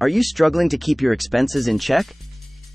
Are you struggling to keep your expenses in check?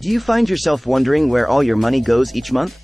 Do you find yourself wondering where all your money goes each month?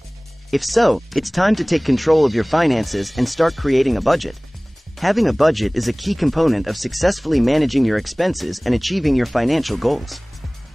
If so, it's time to take control of your finances and start creating a budget. Having a budget is a key component of successfully managing your expenses and achieving your financial goals.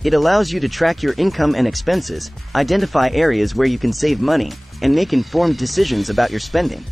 It allows you to track your income and expenses, identify areas where you can save money, and make informed decisions about your spending.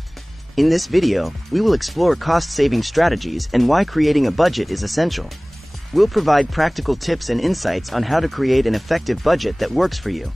In this video, we will explore cost-saving strategies and why creating a budget is essential. We'll provide practical tips and insights on how to create an effective budget that works for you.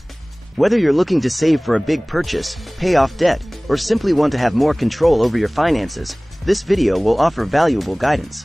Whether you're looking to save for a big purchase, pay off debt, or simply want to have more control over your finances, this video will offer valuable guidance.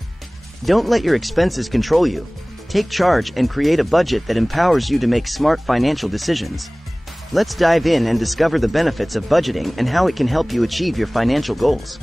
Don't let your expenses control you. Take charge and create a budget that empowers you to make smart financial decisions. Let's dive in and discover the benefits of budgeting and how it can help you achieve your financial goals.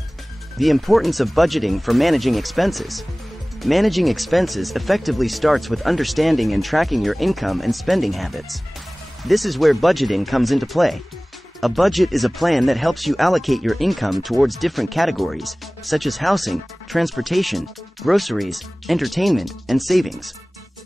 The importance of budgeting for managing expenses. Managing expenses effectively starts with understanding and tracking your income and spending habits. This is where budgeting comes into play. A budget is a plan that helps you allocate your income towards different categories, such as housing, transportation, groceries, entertainment, and savings.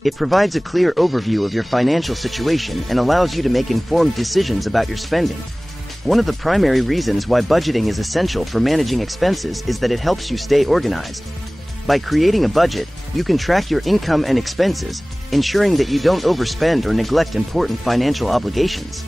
It provides a clear overview of your financial situation and allows you to make informed decisions about your spending. One of the primary reasons why budgeting is essential for managing expenses is that it helps you stay organized. By creating a budget, you can track your income and expenses, ensuring that you don't overspend or neglect important financial obligations.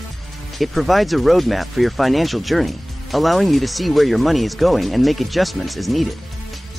It provides a roadmap for your financial journey, allowing you to see where your money is going and make adjustments as needed.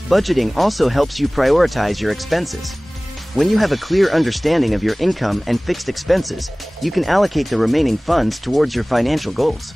Budgeting also helps you prioritize your expenses. When you have a clear understanding of your income and fixed expenses, you can allocate the remaining funds towards your financial goals.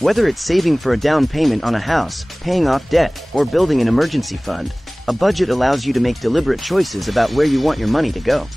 Whether it's saving for a down payment on a house, paying off debt, or building an emergency fund, a budget allows you to make deliberate choices about where you want your money to go.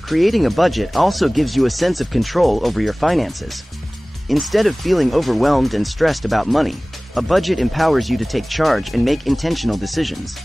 Creating a budget also gives you a sense of control over your finances. Instead of feeling overwhelmed and stressed about money, a budget empowers you to take charge and make intentional decisions.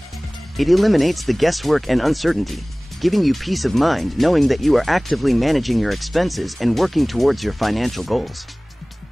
It eliminates the guesswork and uncertainty, giving you peace of mind knowing that you are actively managing your expenses and working towards your financial goals.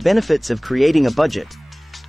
Benefits of creating a budget.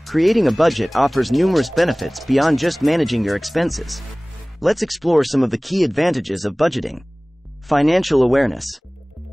Creating a budget offers numerous benefits beyond just managing your expenses. Let's explore some of the key advantages of budgeting. Financial awareness.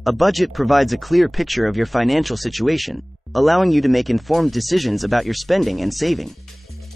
A budget provides a clear picture of your financial situation, allowing you to make informed decisions about your spending and saving.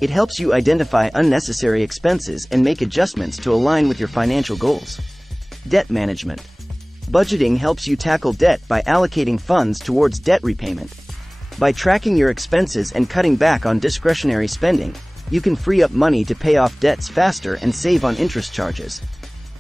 It helps you identify unnecessary expenses and make adjustments to align with your financial goals. Debt management. Budgeting helps you tackle debt by allocating funds towards debt repayment. By tracking your expenses and cutting back on discretionary spending, you can free up money to pay off debts faster and save on interest charges.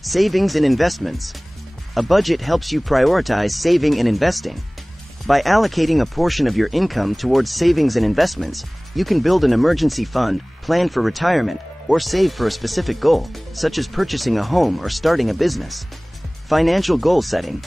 Savings and investments. A budget helps you prioritize saving and investing. By allocating a portion of your income towards savings and investments, you can build an emergency fund, plan for retirement, or save for a specific goal, such as purchasing a home or starting a business. Financial goal setting.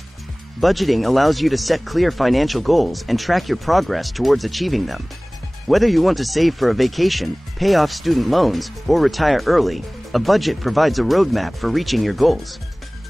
Budgeting allows you to set clear financial goals and track your progress towards achieving them. Whether you want to save for a vacation, pay off student loans, or retire early, a budget provides a roadmap for reaching your goals.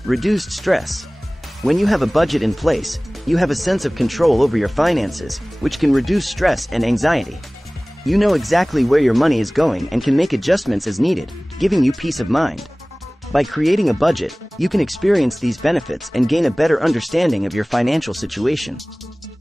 Reduced stress. When you have a budget in place, you have a sense of control over your finances, which can reduce stress and anxiety. You know exactly where your money is going and can make adjustments as needed, giving you peace of mind. By creating a budget, you can experience these benefits and gain a better understanding of your financial situation.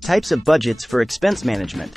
Types of budgets for expense management.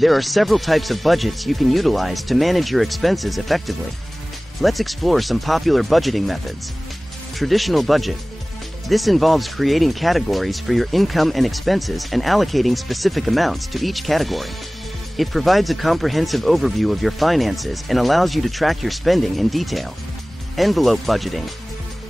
There are several types of budgets you can utilize to manage your expenses effectively. Let's explore some popular budgeting methods. Traditional budget. This involves creating categories for your income and expenses and allocating specific amounts to each category. It provides a comprehensive overview of your finances and allows you to track your spending in detail. Envelope budgeting.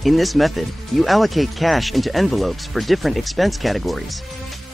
In this method, you allocate cash into envelopes for different expense categories.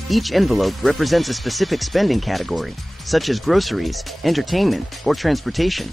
Each envelope represents a specific spending category, such as groceries, entertainment, or transportation.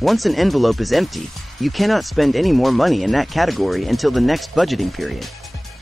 Once an envelope is empty, you cannot spend any more money in that category until the next budgeting period.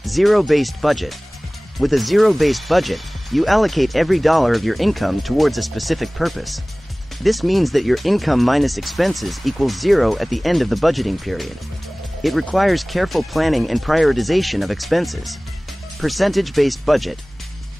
Zero-based budget. With a zero-based budget, you allocate every dollar of your income towards a specific purpose. This means that your income minus expenses equals zero at the end of the budgeting period. It requires careful planning and prioritization of expenses. Percentage-based budget.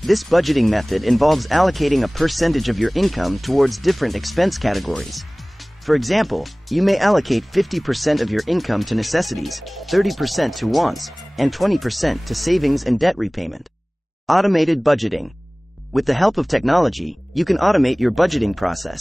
This budgeting method involves allocating a percentage of your income towards different expense categories. For example, you may allocate 50% of your income to necessities, 30% to wants, and 20% to savings and debt repayment. Automated budgeting. With the help of technology, you can automate your budgeting process.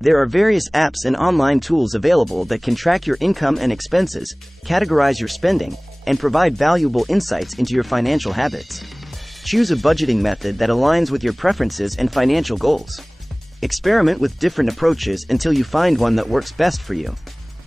There are various apps and online tools available that can track your income and expenses, categorize your spending, and provide valuable insights into your financial habits. Choose a budgeting method that aligns with your preferences and financial goals. Experiment with different approaches until you find one that works best for you.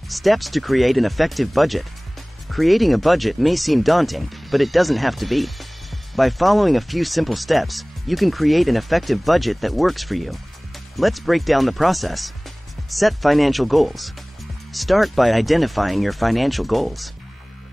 Steps to create an effective budget. Creating a budget may seem daunting, but it doesn't have to be. By following a few simple steps, you can create an effective budget that works for you. Let's break down the process. Set financial goals. Start by identifying your financial goals.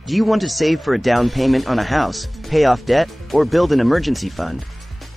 Do you want to save for a down payment on a house, pay off debt, or build an emergency fund?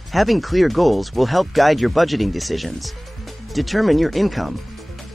Having clear goals will help guide your budgeting decisions. Determine your income.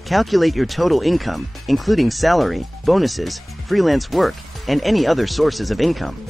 Calculate your total income, including salary, bonuses, freelance work, and any other sources of income.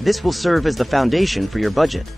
This will serve as the foundation for your budget.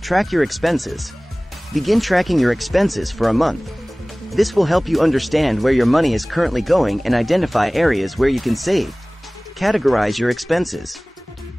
Track your expenses. Begin tracking your expenses for a month. This will help you understand where your money is currently going and identify areas where you can save. Categorize your expenses.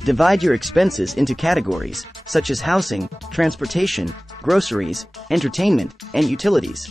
Divide your expenses into categories, such as housing, transportation, groceries, entertainment, and utilities.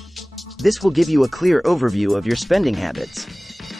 This will give you a clear overview of your spending habits.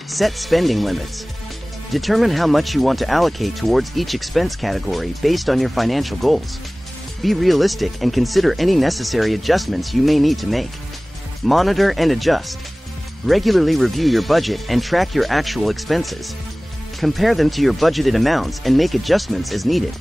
Set spending limits. Determine how much you want to allocate towards each expense category based on your financial goals. Be realistic and consider any necessary adjustments you may need to make. Monitor and adjust. Regularly review your budget and track your actual expenses. Compare them to your budgeted amounts and make adjustments as needed.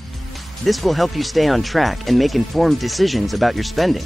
This will help you stay on track and make informed decisions about your spending.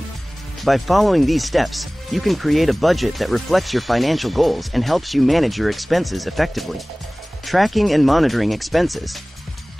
By following these steps, you can create a budget that reflects your financial goals and helps you manage your expenses effectively. Tracking and monitoring expenses.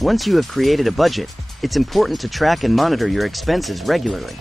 Once you have created a budget, it's important to track and monitor your expenses regularly.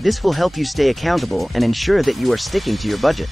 This will help you stay accountable and ensure that you are sticking to your budget.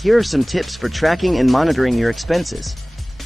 Here are some tips for tracking and monitoring your expenses.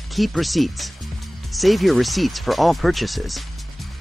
Keep receipts. Save your receipts for all purchases.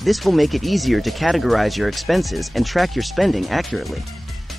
This will make it easier to categorize your expenses and track your spending accurately.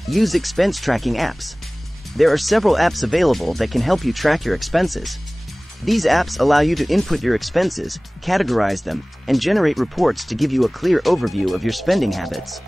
Use expense tracking apps. There are several apps available that can help you track your expenses. These apps allow you to input your expenses, categorize them, and generate reports to give you a clear overview of your spending habits.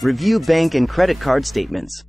Review bank and credit card statements.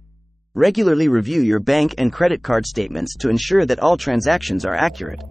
Regularly review your bank and credit card statements to ensure that all transactions are accurate.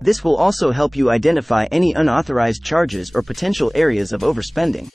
This will also help you identify any unauthorized charges or potential areas of overspending.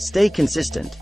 Stay consistent.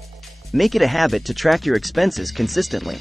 Make it a habit to track your expenses consistently.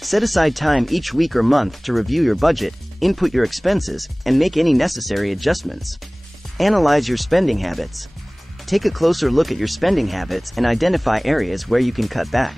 Set aside time each week or month to review your budget, input your expenses, and make any necessary adjustments. Analyze your spending habits. Take a closer look at your spending habits and identify areas where you can cut back.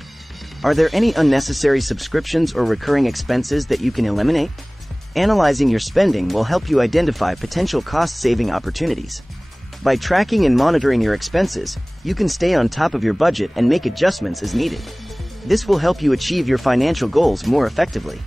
Are there any unnecessary subscriptions or recurring expenses that you can eliminate? Analyzing your spending will help you identify potential cost-saving opportunities. By tracking and monitoring your expenses, you can stay on top of your budget and make adjustments as needed. This will help you achieve your financial goals more effectively.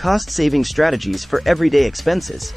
Cost-saving strategies for everyday expenses.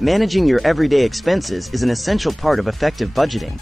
Managing your everyday expenses is an essential part of effective budgeting.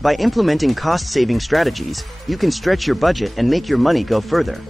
By implementing cost-saving strategies, you can stretch your budget and make your money go further.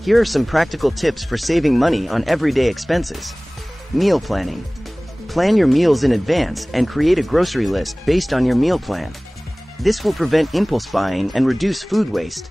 Here are some practical tips for saving money on everyday expenses. Meal planning. Plan your meals in advance and create a grocery list based on your meal plan. This will prevent impulse buying and reduce food waste.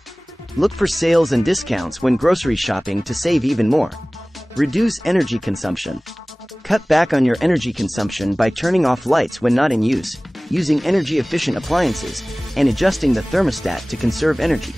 Look for sales and discounts when grocery shopping to save even more. Reduce energy consumption. Cut back on your energy consumption by turning off lights when not in use, using energy-efficient appliances, and adjusting the thermostat to conserve energy.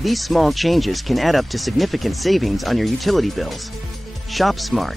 These small changes can add up to significant savings on your utility bills. Shop smart.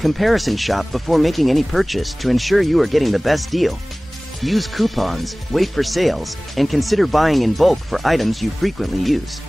Comparison shop before making any purchase to ensure you are getting the best deal. Use coupons, wait for sales, and consider buying in bulk for items you frequently use.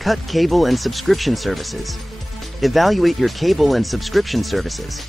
Cut cable and subscription services. Evaluate your cable and subscription services.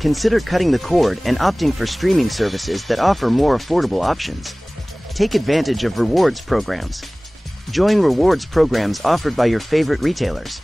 Consider cutting the cord and opting for streaming services that offer more affordable options. Take advantage of rewards programs. Join rewards programs offered by your favorite retailers.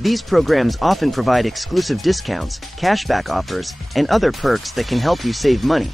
These programs often provide exclusive discounts, cashback offers, and other perks that can help you save money.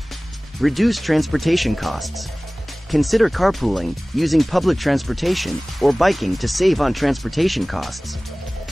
Reduce transportation costs. Consider carpooling, using public transportation, or biking to save on transportation costs.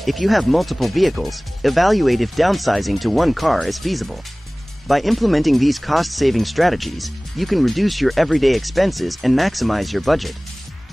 If you have multiple vehicles, evaluate if downsizing to one car is feasible. By implementing these cost-saving strategies, you can reduce your everyday expenses and maximize your budget.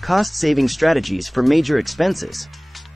Cost-saving strategies for major expenses.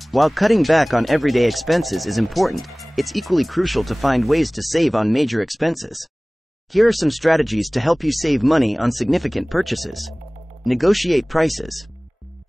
While cutting back on everyday expenses is important, it's equally crucial to find ways to save on major expenses. Here are some strategies to help you save money on significant purchases. Negotiate prices.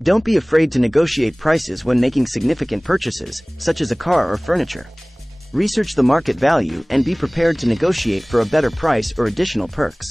Don't be afraid to negotiate prices when making significant purchases, such as a car or furniture. Research the market value and be prepared to negotiate for a better price or additional perks.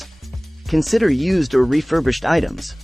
Consider used or refurbished items.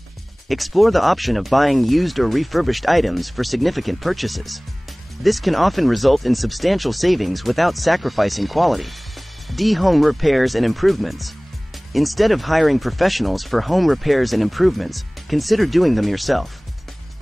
Explore the option of buying used or refurbished items for significant purchases. This can often result in substantial savings without sacrificing quality. D. Home repairs and improvements. Instead of hiring professionals for home repairs and improvements, consider doing them yourself.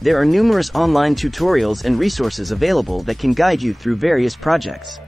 There are numerous online tutorials and resources available that can guide you through various projects.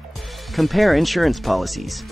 Compare insurance policies.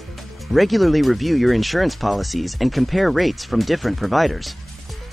Regularly review your insurance policies and compare rates from different providers.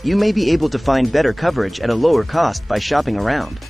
You may be able to find better coverage at a lower cost by shopping around.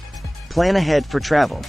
Plan ahead for travel.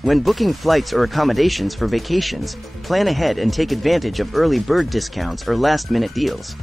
When booking flights or accommodations for vacations, plan ahead and take advantage of early bird discounts or last-minute deals.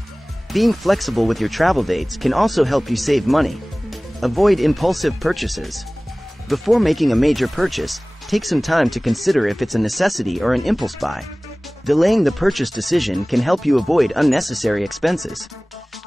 Being flexible with your travel dates can also help you save money. Avoid impulsive purchases. Before making a major purchase, take some time to consider if it's a necessity or an impulse buy. Delaying the purchase decision can help you avoid unnecessary expenses.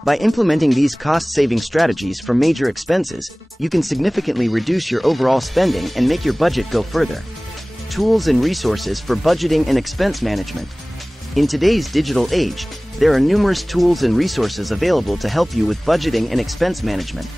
By implementing these cost-saving strategies for major expenses, you can significantly reduce your overall spending and make your budget go further. Tools and resources for budgeting and expense management. In today's digital age, there are numerous tools and resources available to help you with budgeting and expense management.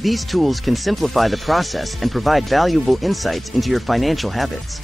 These tools can simplify the process and provide valuable insights into your financial habits.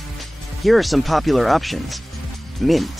Here are some popular options. Mint.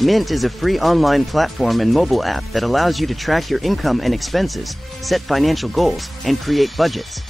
Mint is a free online platform and mobile app that allows you to track your income and expenses, set financial goals, and create budgets.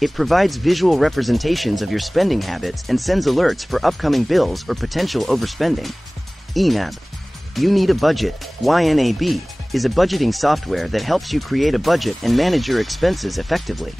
It provides visual representations of your spending habits and sends alerts for upcoming bills or potential overspending. YNAB. You Need a Budget, YNAB, is a budgeting software that helps you create a budget and manage your expenses effectively.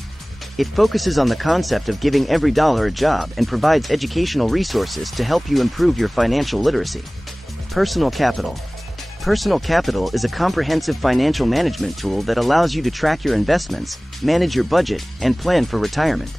It focuses on the concept of giving every dollar a job and provides educational resources to help you improve your financial literacy. Personal Capital. Personal Capital is a comprehensive financial management tool that allows you to track your investments, manage your budget, and plan for retirement.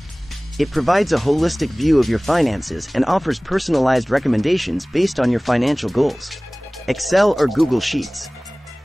It provides a holistic view of your finances and offers personalized recommendations based on your financial goals. Excel or Google Sheets.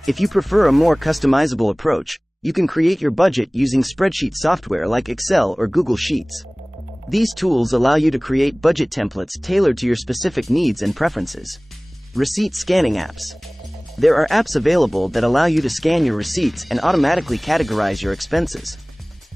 If you prefer a more customizable approach, you can create your budget using spreadsheet software like Excel or Google Sheets. These tools allow you to create budget templates tailored to your specific needs and preferences. Receipt scanning apps. There are apps available that allow you to scan your receipts and automatically categorize your expenses.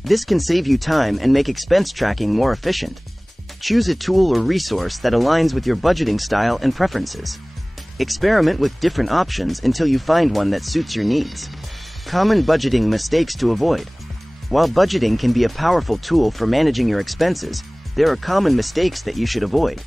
This can save you time and make expense tracking more efficient. Choose a tool or resource that aligns with your budgeting style and preferences. Experiment with different options until you find one that suits your needs. Common budgeting mistakes to avoid. While budgeting can be a powerful tool for managing your expenses, there are common mistakes that you should avoid.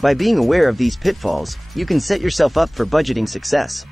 By being aware of these pitfalls, you can set yourself up for budgeting success.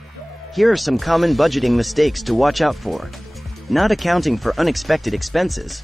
Here are some common budgeting mistakes to watch out for. Not accounting for unexpected expenses.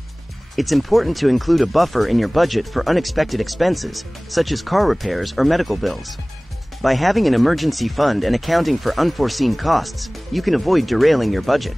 It's important to include a buffer in your budget for unexpected expenses, such as car repairs or medical bills. By having an emergency fund and accounting for unforeseen costs, you can avoid derailing your budget.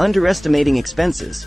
Underestimating expenses.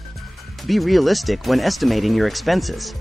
Be realistic when estimating your expenses.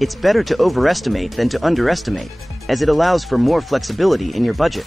It's better to overestimate than to underestimate, as it allows for more flexibility in your budget.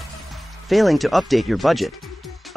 Failing to update your budget.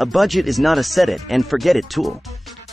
A budget is not a set it and forget it tool.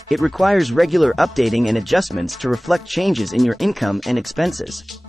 It requires regular updating and adjustments to reflect changes in your income and expenses.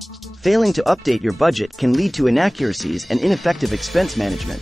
Failing to update your budget can lead to inaccuracies and ineffective expense management.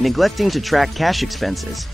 Neglecting to track cash expenses.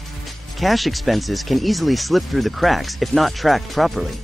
Cash expenses can easily slip through the cracks if not tracked properly.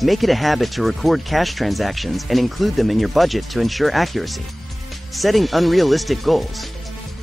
Make it a habit to record cash transactions and include them in your budget to ensure accuracy. Setting unrealistic goals.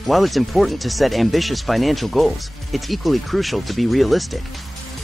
While it's important to set ambitious financial goals, it's equally crucial to be realistic.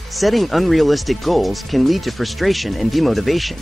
Setting unrealistic goals can lead to frustration and demotivation.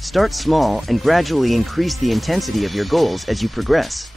Start small and gradually increase the intensity of your goals as you progress.